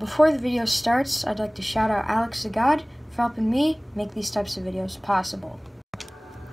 before the video starts, I'd like to shout out Alex the God for helping me make these types of videos possible.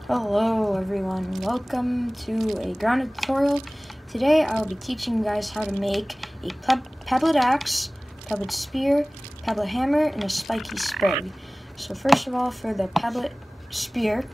Hello everyone, welcome to a grounded tutorial. Today I'll be teaching you guys how to make a pebblet axe, pebblet spear, pebblet hammer, and a spiky sprig. So first of all, for the pebblet spear,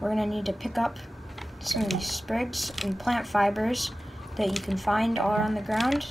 we're going to need to pick up some of these sprigs and plant fibers that you can find all around the ground.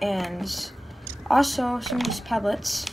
And also some of these pebblets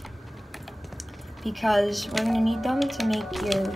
because we're going to need them to make your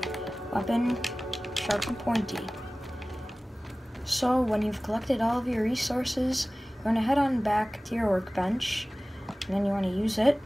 weapon sharp and pointy. So when you've collected all of your resources, you're going to head on back to your workbench and then you want to use it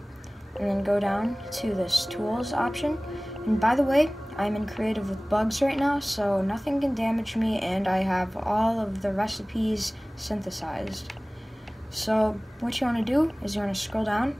and then go down to this tools option. And by the way, I'm in creative with bugs right now, so nothing can damage me and I have all of the recipes synthesized. So what you want to do is you want to scroll down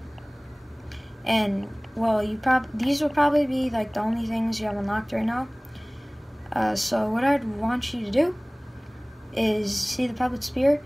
and well you prob these will probably be like the only things you have unlocked right now. Uh, so what I'd want you to do is see the pebblet spear.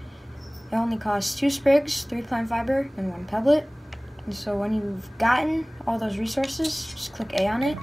It only costs two sprigs, three plant fiber, and one pebblet. And so when you've gotten all those resources, just click A on it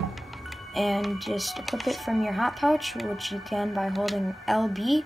and just equip it from your hot pouch, which you can by holding LB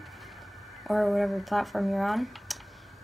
or whatever platform you're on.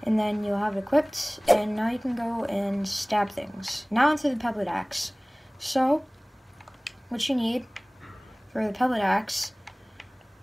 And then you'll have it equipped, and now you can go and stab things. Now onto the pebblet axe. So, what you need for the pebblet axe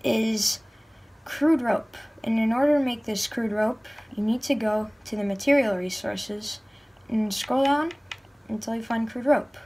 is crude rope. And in order to make this crude rope, you need to go to the material resources and scroll down until you find crude rope.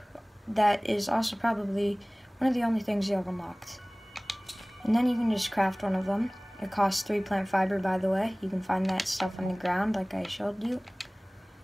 That is also probably one of the only things you have unlocked. And then you can just craft one of them. It costs three plant fiber, by the way. You can find that stuff on the ground, like I showed you.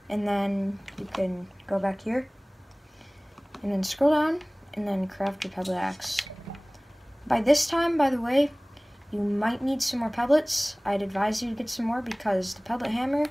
And then you can go back here. And then scroll down, and then craft your pebble axe. By this time, by the way, you might need some more pebblets. I'd advise you to get some more because the pebblet hammer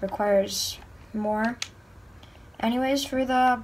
requires more. Anyways, for the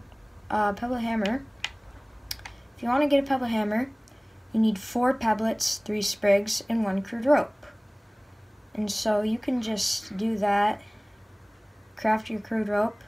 uh, pebblet hammer, if you want to get a pebblet hammer, you need four pebblets, three sprigs, and one crude rope. And so you can just do that, craft your crude rope,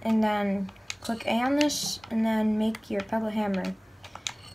and then click A on this, and then make your pebblet hammer.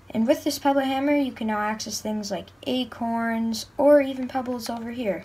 And with this pebblet hammer, you can now access things like acorns, or even pebbles over here.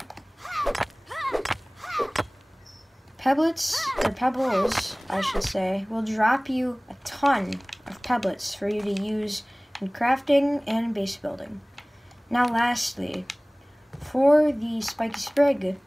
Pebblets, or pebbles, I should say, will drop you a ton of pebblets for you to use in crafting and base building. Now lastly, for the spiky sprig,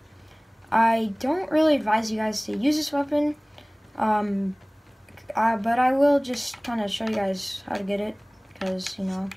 I don't really advise you guys to use this weapon, um, uh, but I will just kind of show you guys how to get it, because, you know.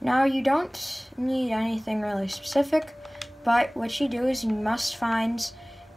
Now you don't need anything really specific, but what you do is you must find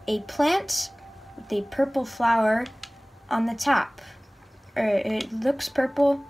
a plant with a purple flower on the top. Or it looks purple,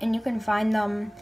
and you can find them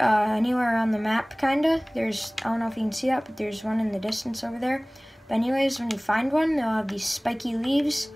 uh, anywhere on the map, kinda. There's, I don't know if you can see that, but there's one in the distance over there. But anyways, when you find one, they'll have these spiky leaves,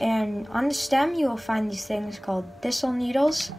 and on the stem, you will find these things called thistle needles.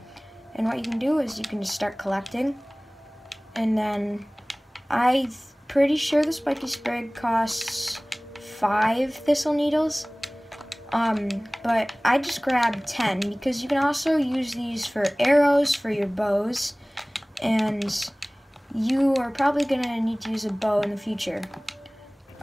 And what you can do is you can just start collecting, and then I'm pretty sure the spiky sprig costs five thistle needles. Um, but I just grabbed 10 because you can also use these for arrows for your bows. And you are probably going to need to use a bow in the future.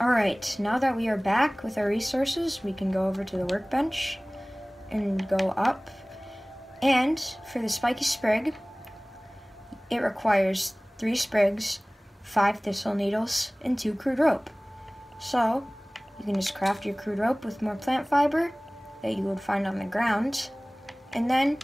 Alright, now that we are back with our resources, we can go over to the workbench and go up. And for the spiky sprig, it requires three sprigs, five thistle needles, and two crude rope. So, you can just craft your crude rope with more plant fiber that you would find on the ground, and then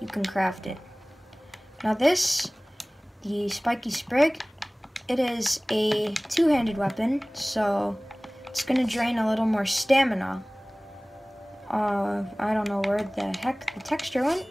you can craft it. Now this, the spiky sprig, it is a two-handed weapon, so it's going to drain a little more stamina. Uh, I don't know where the heck the texture went.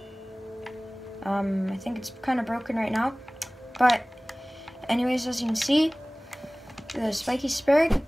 Um, I think it's kind of broken right now. But, anyways, as you can see, the spiky sprig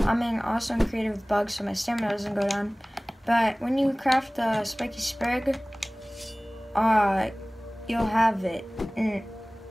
I'm in in creative bugs, so my stamina doesn't go down. But when you craft the spiky sprig, uh, you'll have it. And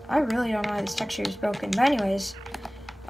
I really don't know why this texture is broken. But anyways,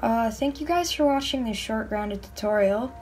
uh, thank you guys for watching this short grounded tutorial.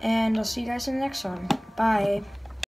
And I'll see you guys in the next one. Bye.